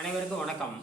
அனைவருக்கும் வணக்கம்.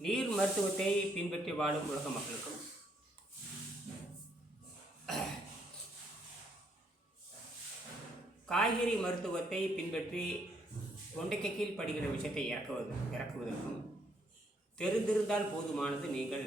நீர் மருத்துவத்தை பின்பற்றி வாழும் உலக மக்களுக்கும். காய்கறி மருத்துவத்தை பின்பற்றி தொண்டைக்கு கீழ் படுகிற விஷயத்தை இறக்குவது இறக்குவதற்கும் தெரிந்திருந்தால் போதுமானது நீங்கள்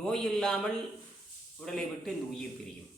நோய் இல்லாமல் உடலை விட்டு இந்த உயிர் பிரியும்.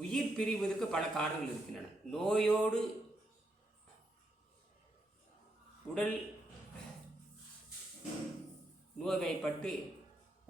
உயிர் பிரிவதற்கு பல காரணங்கள் இருக்கின்றன. நோயோடு உடல் நோய்வாய்ப்பட்டு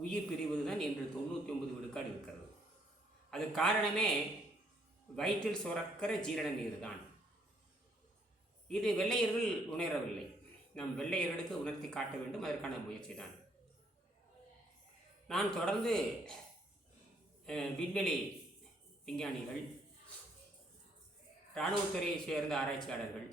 உயிர் பிரிவது தான் என்று தொண்ணூற்றி ஒன்பது விழுக்காடு இருக்கிறது. அது காரணமே வயிற்றில் சுரக்கிற ஜீரண நீர் தான் இது வெள்ளையர்கள் உணரவில்லை. நம் வெள்ளையர்களுக்கு உணர்த்தி காட்ட வேண்டும் அதற்கான முயற்சி தான் நான் தொடர்ந்து விண்வெளி விஞ்ஞானிகள் இராணுவத்துறையை சேர்ந்த ஆராய்ச்சியாளர்கள்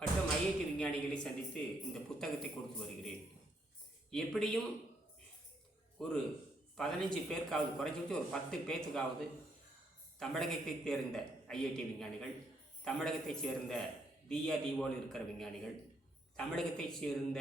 மற்றும் ஐஐடி விஞ்ஞானிகளை சந்தித்து இந்த புத்தகத்தை கொடுத்து வருகிறேன். எப்படியும் ஒரு பதினஞ்சு பேருக்காவது குறைஞ்சபட்சம் ஒரு பத்து பேர்த்துக்காவது தமிழகத்தை சேர்ந்த ஐஐடி விஞ்ஞானிகள் தமிழகத்தைச் சேர்ந்த டிஆர்டிஓவில் இருக்கிற விஞ்ஞானிகள் தமிழகத்தைச் சேர்ந்த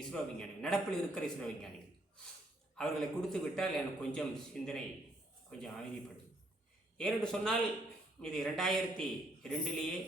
இஸ்ரோ விஞ்ஞானிகள் நடப்பில் இருக்கிற இஸ்ரோ விஞ்ஞானிகள் அவர்களை கொடுத்து விட்டால் எனக்கு கொஞ்சம் சிந்தனை கொஞ்சம் அமைதிப்பட்டது ஏனென்று சொன்னால் இது ரெண்டாயிரத்தி ரெண்டிலேயே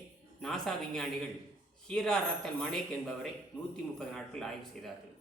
நாசா விஞ்ஞானிகள் ஹீரா ரத்தன் மணேக் என்பவரை நூற்றி முப்பது நாட்கள் ஆய்வு செய்தார்கள்.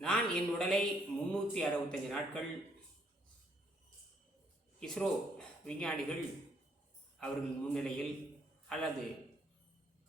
நான் என் உடலை முந்நூற்றி அறுபத்தஞ்சு நாட்கள் இஸ்ரோ விஞ்ஞானிகள் அவர்கள் முன்னிலையில் அல்லது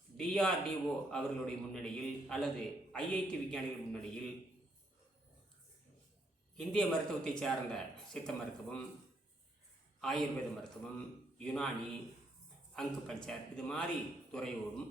டிஆர்டிஓ அவர்களுடைய முன்னிலையில் அல்லது ஐஐடி விஞ்ஞானிகள் முன்னிலையில் இந்திய மருத்துவத்தை சார்ந்த சித்த மருத்துவம் ஆயுர்வேத மருத்துவம் யுனானி அங்கு பஞ்சர் இது மாதிரி துறையோடும்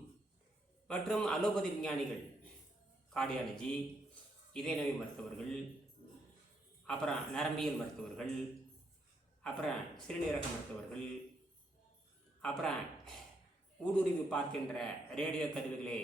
மற்றும் அலோபதி விஞ்ஞானிகள் கார்டியாலஜி இதயநோய் மருத்துவர்கள் அப்புறம் நரம்பியல் மருத்துவர்கள் அப்புறம் சிறுநீரக மருத்துவர்கள் அப்புறம் ஊடுருவி பார்க்கின்ற ரேடியோ கருவிகளை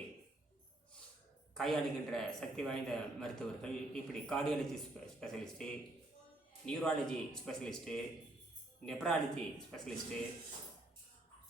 கையாளுகின்ற சக்தி வாய்ந்த மருத்துவர்கள் இப்படி cardiology specialist neurology specialist nephrology specialist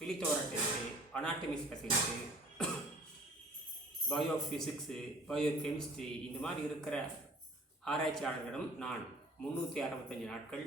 பிலித்தோரட்டிஸ்ட்டு anatomy specialist bio physics bio chemistry இந்த மாதிரி இருக்கிற ஆராய்ச்சியாளர்களிடம் நான் முந்நூற்றி அறுபத்தஞ்சு நாட்கள்.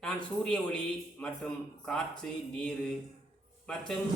நான் சூரிய ஒளி மற்றும் காற்று நீர் மற்றும்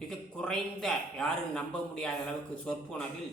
மிக குறைந்த யாரும் நம்ப முடியாத அளவுக்கு சொற்புணவில்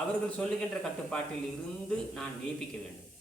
அவர்கள் சொல்லுகின்ற கட்டுப்பாட்டில் இருந்து நான் நீப்பிக்க வேண்டும்.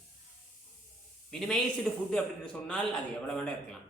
மினிமைஸ்டு ஃபுட்டு அப்படின்னு சொன்னால் அது எவ்வளோ வேணா இருக்கலாம்.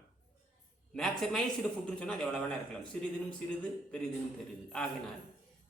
மேக்ஸிமைஸ்டு ஃபுட்டுன்னு சொன்னால் அது எவ்வளோ வேணா இருக்கலாம். சிறிதினும் சிறிது பெரிதினும் பெரிது. ஆகினால்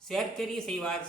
செயற்கரிய செய்வார்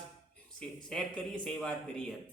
செயற்கரிய செய்வார் பெரியர்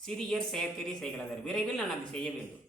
சிறியர் செயற்கரிய செய்கிறதர் விரைவில் நான் அதை செய்ய வேண்டும்.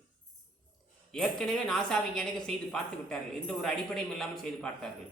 ஏற்கனவே நாசா விஞ்ஞானிகள் செய்து பார்த்து விட்டார்கள் எந்த ஒரு அடிப்படையும் இல்லாமல் செய்து பார்த்தார்கள்.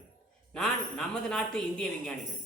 நான் நமது நாட்டு இந்திய விஞ்ஞானிகள்.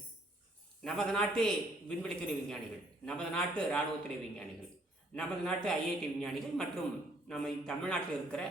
நமது நாட்டு விண்வெளித்துறை விஞ்ஞானிகள். நமது நாட்டு இராணுவத்துறை விஞ்ஞானிகள். நமது நாட்டு ஐஐடி விஞ்ஞானிகள் மற்றும் நம்ம தமிழ்நாட்டில் இருக்கிற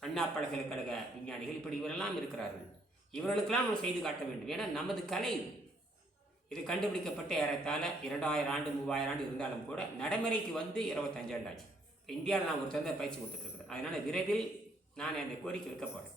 அண்ணா பல்கலைக்கழக விஞ்ஞானிகள். இப்படி இவரெல்லாம் இருக்கிறார்கள். இவர்களுக்கெல்லாம் நம்ம செய்து காட்ட வேண்டும். ஏன்னா நமது கலை இது. கண்டுபிடிக்கப்பட்ட ஏறத்தாழ இரண்டாயிரம் ஆண்டு மூவாயிரம் ஆண்டு இருந்தாலும் கூட நடைமுறைக்கு வந்து இருபத்தஞ்சாண்டு ஆச்சு. இந்தியாவில் நான் ஒரு தந்த பயிற்சி கொடுத்துட்ருக்குறேன் அதனால் விரைவில் நான் அந்த கோரிக்கை வைக்க போகிறேன்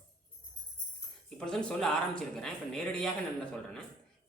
இப்பொழுதுன்னு சொல்ல ஆரம்பிச்சிருக்கிறேன். இப்போ நேரடியாக நான் என்ன சொல்கிறேன்னா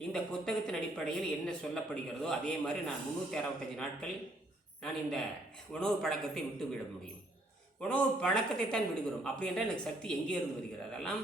இந்த புத்தகத்தின் அடிப்படையில் என்ன சொல்லப்படுகிறதோ அதே மாதிரி நான் முந்நூற்றி அறுபத்தஞ்சு நாட்கள் நான் இந்த உணவு பழக்கத்தை விட்டு விட முடியும். உணவு பழக்கத்தை தான் விடுகிறோம். அப்படி என்றால் எனக்கு சக்தி எங்கே இருந்து வருகிறது? அதெல்லாம்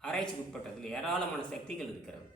ஆராய்ச்சிக்கு உட்பட்டதில் ஏராளமான சக்திகள் இருக்கிறது.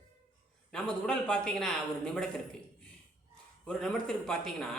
நமது உடல் பார்த்திங்கன்னா ஒரு நிமிடத்திற்கு. ஒரு நிமிடத்திற்கு பார்த்தீங்கன்னா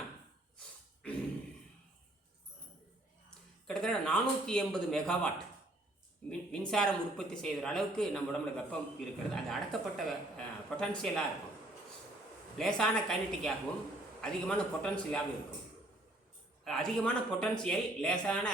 கிட்டத்தட்ட நானூற்றி எண்பது மெகாவாட் மின் மின்சாரம் உற்பத்தி செய்கிற அளவுக்கு நம்ம உடம்புல வெப்பம் இருக்கிறது. அது அடக்கப்பட்ட பொட்டன்ஷியலாக இருக்கும். லேசான கைனட்டிக்காகவும் அதிகமான பொட்டன்ஷியலாகவும் இருக்கும். அதிகமான பொட்டன்ஷியல் லேசான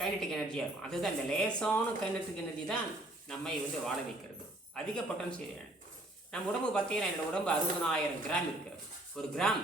கைனட்டிக் எனர்ஜியாக இருக்கும். அதுதான் இந்த லேசான கைனட்டிக் எனர்ஜி தான் நம்மை வந்து வாழ வைக்கிறது. அதிக பொட்டன்ஷியல் நம்ம உடம்பு பார்த்தீங்கன்னா என்னோட உடம்பு அறுபதனாயிரம் கிராம் இருக்கிறது. ஒரு கிராம்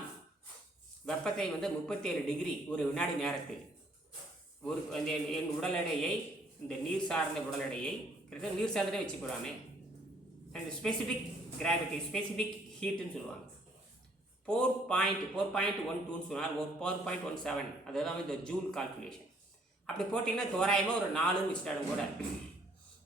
வெப்பத்தை வந்து முப்பத்தேழு டிகிரி ஒரு வினாடி நேரத்தில் ஒரு இந்த என் உடல் எடையை இந்த நீர் சார்ந்த உடல் எடையை கிட்டத்தட்ட நீர் சார்ந்தே வச்சுக்கூடாமே அந்த ஸ்பெசிஃபிக் கிராவிட்டி ஸ்பெசிஃபிக் ஹீட்டுன்னு சொல்லுவாங்க. Four point four point one டூன்னு சொன்னார். ஒரு ஃபோர் பாயிண்ட் ஒன் செவன் அதுதான் இந்த ஜூல் கால்குலேஷன் அப்படி போட்டிங்கன்னா தோராயமாக ஒரு நாலுன்னு வச்சுட்டாலும் கூட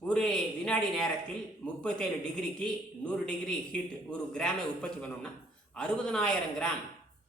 ஒரு வினாடி நேரத்தில் முப்பத்தேழு டிகிரிக்கு நூறு டிகிரி ஹீட்டு ஒரு கிராமை உற்பத்தி பண்ணோம்னா அறுபதனாயிரம் கிராம்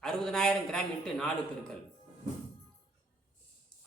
அறுபதனாயிரம் கிராம் இன்ட்டு நாலு பெருக்கல்.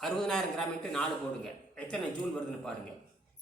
அறுபதனாயிரம் கிராம் இன்ட்டு நாலு போடுங்க. எத்தனை ஜூல் வருதுன்னு பாருங்கள்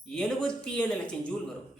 எழுபத்தி ஏழு லட்சம் ஜூல் வரும்.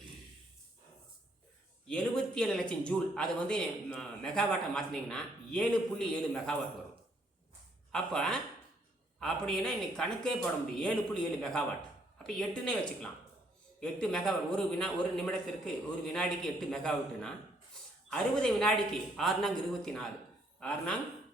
எழுபத்தி ஏழு லட்சம் ஜூல் அது வந்து ம- மெகாவாட்டை மாற்றினீங்கன்னா ஏழு புள்ளி ஏழு மெகாவாட் வரும். அப்போ அப்படின்னா இன்னைக்கு கணக்கே போட முடியும். ஏழு புள்ளி ஏழு மெகாவாட் அப்போ எட்டுனே வச்சுக்கலாம். எட்டு மெகாவாட் ஒரு வினா ஒரு நிமிடத்திற்கு ஒரு வினாடிக்கு எட்டு மெகாவாட்டுனா அறுபது வினாடிக்கு ஆறுனாங்க இருபத்தி நாலு. ஆறுனாங்க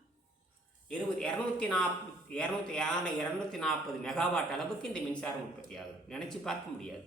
இருபது இரநூத்தி நாற்பது இரநூத்தி இரநூத்தி நாற்பது மெகாவாட் அளவுக்கு இந்த மின்சாரம் உற்பத்தி ஆகும் நினச்சி பார்க்க முடியாது.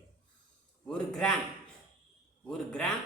ஒரு கிராம் ஒரு கிராம்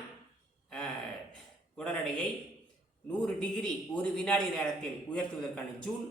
உடல் எடையை நூறு டிகிரி ஒரு வினாடி நேரத்தில் உயர்த்துவதற்கான ஜூல்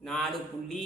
நாலு புள்ளி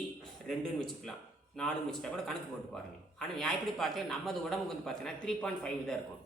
ரெண்டுன்னு வச்சுக்கலாம். நாலுன்னு வச்சுட்டா கூட கணக்கு போட்டு பாருங்கள் ஆனால் நான் எப்படி பார்த்தேன்? நமது உடம்புக்கு வந்து பார்த்தீங்கன்னா த்ரீ பாயிண்ட் ஃபைவ் தான் இருக்கும்.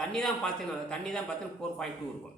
தண்ணி தான் பார்த்தீங்கன்னா தண்ணி தான் பார்த்தீங்கன்னா ஃபோர் பாயிண்ட் டூ இருக்கும்.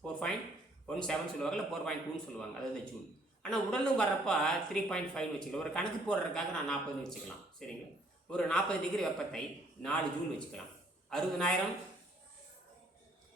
ஃபோர் பாயிண்ட் ஒன் செவன் சொல்லுவாங்க இல்லை ஃபோர் பாயிண்ட் டூன்னு சொல்லுவாங்க அதாவது ஜூன் ஆனால் உடலும் வரப்போ த்ரீ பாயிண்ட் ஃபைவ் வச்சுக்கலாம். ஒரு கணக்கு போடுறதுக்காக நான் நாற்பதுன்னு வச்சுக்கலாம் சரிங்க ஒரு நாற்பது டிகிரி வெப்பத்தை நாலு ஜூல் வச்சுக்கலாம். அறுபதனாயிரம்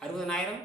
அறுபதனாயிரம்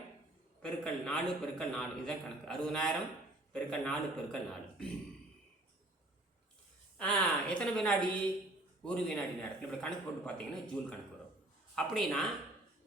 பெருக்கல் நாலு பெருக்கல் நாலு இதுதான் கணக்கு. அறுபதனாயிரம் பெருக்கல் நாலு பெருக்கல் நாலு. எத்தனை வினாடி? ஒரு வினாடி நேரத்தில். இப்படி கணக்கு போட்டு பார்த்தீங்கன்னா ஜூல் கணக்கு வரும். அப்படின்னா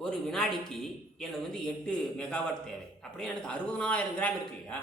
ஒரு வினாடிக்கு எனக்கு வந்து எட்டு மெகாவாட் தேவை. அப்படியே எனக்கு அறுபதனாயிரம் கிராம் இருக்கு இல்லையா?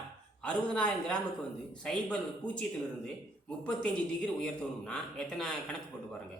அறுபதனாயிரம் கிராமுக்கு வந்து சைபர் பூச்சியத்திலிருந்து முப்பத்தஞ்சு டிகிரி உயர்த்தணும்னா எத்தனை கணக்கு போட்டு பாருங்க.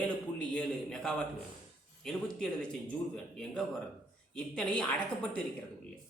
ஏழு புள்ளி ஏழு மெகாவாட் வேணும். எழுபத்தி ஏழு லட்சம் ஜூல் வேணும். எங்கே போகிறது இத்தனையும் அடக்கப்பட்டு இருக்கிறது உள்ளே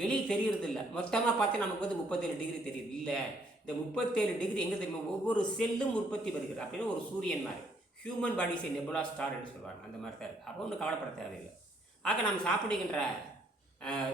வெளியே தெரியறது இல்லை. மொத்தமாக பார்த்து நமக்கு வந்து முப்பத்தேழு டிகிரி தெரியுது இல்லை. இந்த முப்பத்தேழு டிகிரி எங்கே தெரியுமா? ஒவ்வொரு செல்லும் உற்பத்தி வருகிறது. அப்படின்னு ஒரு சூரியன் மாதிரி. ஹியூமன் பாடிஸ் நெபுலா ஸ்டார் என்று சொல்லுவாங்க. அந்த மாதிரி தான் இருக்குது அப்போ ஒன்றும் கவலைப்பட தேவையில்லை. ஆக நாம் சாப்பிடுகின்ற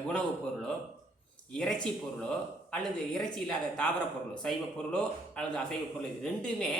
உணவுப் பொருளோ இறைச்சி பொருளோ அல்லது இறைச்சி இல்லாத தாவர பொருளோ சைவ பொருளோ அல்லது அசைவ பொருளோ இது ரெண்டுமே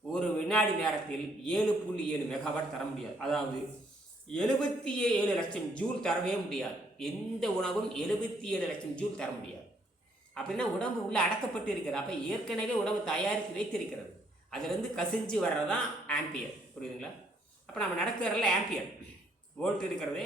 ஒரு வினாடி நேரத்தில் ஏழு புள்ளி ஏழு மெகாவாட் தர முடியாது. அதாவது எழுபத்தி ஏழு லட்சம் ஜூல் தரவே முடியாது. எந்த உணவும் எழுபத்தி ஏழு லட்சம் ஜூல் தர முடியாது. அப்படின்னா உடம்பு உள்ளே அடக்கப்பட்டு இருக்கிறது. அப்போ ஏற்கனவே உணவு தயாரித்து வைத்திருக்கிறது. அதுலேருந்து கசிஞ்சு வர்றது தான் ஆம்பியர் புரியுதுங்களா? அப்போ நம்ம நடக்கிறதுல ஆம்பியர் வோல்ட் இருக்கிறது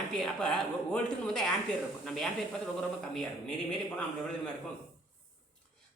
ஆம்பியர் அப்போ வோல்ட்டுன்னு வந்து ஆம்பியர் இருக்கும். நம்ம ஆம்பியர் பார்த்து ரொம்ப ரொம்ப கம்மியாக இருக்கும். மீறி மீறி போனால் நம்ம எவ்வளோ இருக்கும்?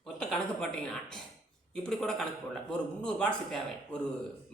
மொத்த கணக்கு போட்டிங்கன்னா இப்படி கூட கணக்கு போடலாம். ஒரு முந்நூறு வாட்ஸ் தேவை. ஒரு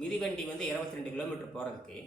மிதிவண்டி வந்து இருபத்தி ரெண்டு கிலோமீட்டர் போகிறதுக்கு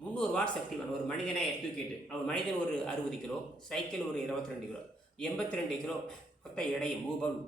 முந்நூறு வாட் சக்தி வேணும் ஒரு மனிதனை தூக்கிட்டு அவர் மனிதன் ஒரு அறுபது கிலோ சைக்கிள் ஒரு இருபத்தி ரெண்டு கிலோ எண்பத்தி ரெண்டு கிலோ மொத்த எடை மூவல்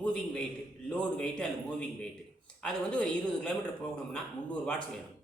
மூவிங் வெயிட்டு லோடு வெயிட் அல்லது மூவிங் வெயிட்டு அது வந்து ஒரு இருபது கிலோமீட்டர் போகணும்னா முந்நூறு வாட்ஸ் வேணும்.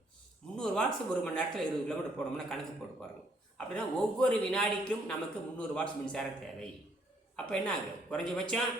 முந்நூறு வாட்ஸ் ஒரு மணி நேரத்தில் இருபது கிலோமீட்டர் போனோம்னா கணக்கு போட்டு பாருங்கள் அப்படின்னா ஒவ்வொரு வினாடிக்கும் நமக்கு முந்நூறு வாட்ஸ் மின்சாரம் தேவை. அப்போ என்ன ஆகுது? குறைஞ்சபட்சம்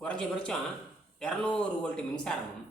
குறைஞ்சபட்சம் இரநூறு வோல்ட் மின்சாரமும்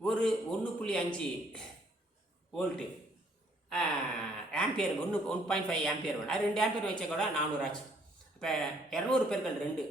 ஒரு ஒன்று புள்ளி அஞ்சு வோல்ட்டு ஆம்பியர் ஒன்று ஒன் பாயிண்ட் ஃபைவ் ஆம்பியர் வேணும். அது ரெண்டு ஆம்பியர் வச்சா கூட நானூறு ஆச்சு இப்போ இரநூறு பேர்கள் ரெண்டு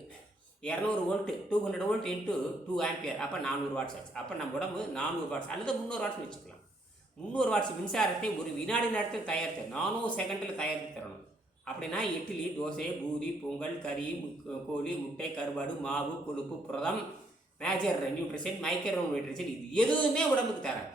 இரநூறு volt two hundred volt into two ampere அப்போ நானூறு வாட்ஸ் ஆச்சு. அப்போ நம்ம உடம்பு நானூறு வாட்ஸ் அல்லது முந்நூறு வாட்ஸ் வச்சுக்கலாம். முந்நூறு வாட்ஸ் மின்சாரத்தை ஒரு வினாடி நேரத்தில் தயாரித்து நானூறு செகண்டில் தயாரித்து தரணும். அப்படின்னா இட்லி தோசை பூரி பொங்கல் கறி மு- கோழி முட்டை கருவாடு மாவு கொழுப்பு புரதம் மேஜர் நியூட்ரிஷன் மைக்ரோ நியூட்ரிஷன் இது எதுவுமே உடம்புக்கு தராது.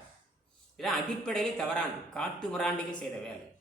இதெல்லாம் அடிப்படையில் தவறானது. காட்டு மிராண்டிகள் செய்த வேலை.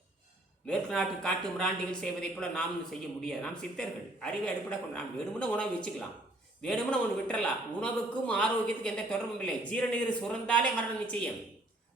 மேற்கு நாட்டு காட்டு மிராண்டிகள் செய்வதைப் போல நாம் செய்ய முடியாது. நாம் சித்தர்கள். அறிவை அடிப்படை கொண்டு நாம் வேணும்னா உணவு வச்சுக்கலாம். வேணும்னா ஒன்று விட்டுறலாம். உணவுக்கும் ஆரோக்கியத்துக்கும் எந்த தொடர்பும் இல்லை. ஜீரணீர் சுரந்தாலே மரணம் நிச்சயம்.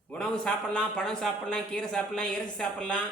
உணவு சாப்பிடலாம் பழம் சாப்பிடலாம் கீரை சாப்பிடலாம் இறைச்சி சாப்பிடலாம்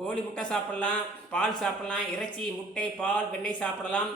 கோழி முட்டை சாப்பிடலாம் பால் சாப்பிடலாம் இறைச்சி முட்டை பால் வெண்ணெய் சாப்பிடலாம்.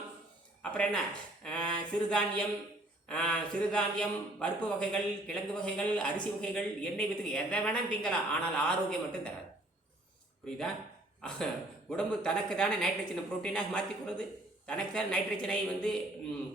அப்புறம் என்ன? சிறுதானியம் சிறுதானியம் பருப்பு வகைகள் கிழங்கு வகைகள் அரிசி வகைகள் எண்ணெய் வித்துக்கு எதை வேணாலும் திங்கலாம். ஆனால் ஆரோக்கியம் மட்டும் தராது. புரியுதா? உடம்பு தனக்கு தானே நைட்ரஜனை புரோட்டீனாக மாற்றிக்கொள்வது தனக்கு தான் நைட்ரஜனை வந்து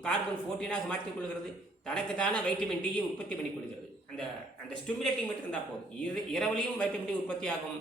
கார்பன் ஃபோர்டீனாக மாற்றிக் கொள்கிறது தனக்கு தானே வைட்டமின் டியை உற்பத்தி பண்ணி கொடுக்கிறது. அந்த அந்த ஸ்டிமுலேட்டிங் மட்டும் இருந்தால் போதும். இரு இரவுலையும் வைட்டமின் டி உற்பத்தி ஆகும்.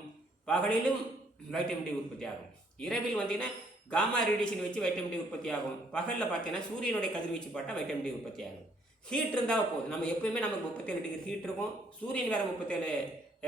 பகலிலும் வைட்டமின் டி உற்பத்தி ஆகும். இரவில் வந்தீங்கன்னா காமா ரேடியேஷன் வச்சு வைட்டமின் டி உற்பத்தி ஆகும். பகலில் பார்த்தீங்கன்னா சூரியனுடைய கதிர்வீச்சு பாட்டால் வைட்டமின் டி உற்பத்தி ஆகும். ஹீட் இருந்தால் போதும். நம்ம எப்பயுமே நமக்கு முப்பத்தேழு டிகிரி ஹீட் இருக்கும். சூரியன் வேறு முப்பத்தேழு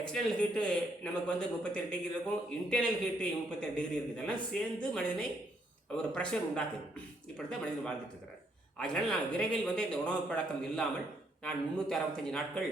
எக்ஸ்டர்னல் ஹீட்டு நமக்கு வந்து முப்பத்தெட்டு டிகிரி இருக்கும். இன்டர்னல் ஹீட்டு முப்பத்தெட்டு டிகிரி இருக்குது. இதெல்லாம் சேர்ந்து மனிதனை ஒரு ப்ரெஷர் உண்டாக்குது. இப்படி தான் மனிதன் வாழ்ந்துட்டு இருக்கிறார். அதனால் நான் விரைவில் வந்து இந்த உணவு பழக்கம் இல்லாமல் நான் முந்நூற்றி அறுபத்தஞ்சு நாட்கள்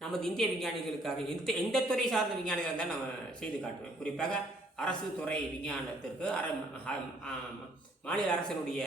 நமது இந்திய விஞ்ஞானிகளுக்காக எந்த எந்த துறை சார்ந்த விஞ்ஞானிகள் தான் நான் செய்து காட்டுவேன். குறிப்பாக அரசு துறை விஞ்ஞானத்திற்கு அர மாநில அரசனுடைய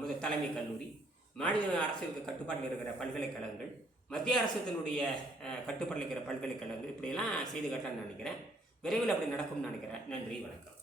முதல் தலைமை கல்லூரி மாநில அரசுக்கு கட்டுப்பாட்டில் இருக்கிற பல்கலைக்கழகங்கள் மத்திய அரசத்தினுடைய அஹ், கட்டுப்பாட்டில் இருக்கிற பல்கலைக்கழகங்கள் இப்படியெல்லாம் செய்து காட்டலாம்னு நினைக்கிறேன். விரைவில் அப்படி நடக்கும்னு நினைக்கிறேன். நன்றி வணக்கம்.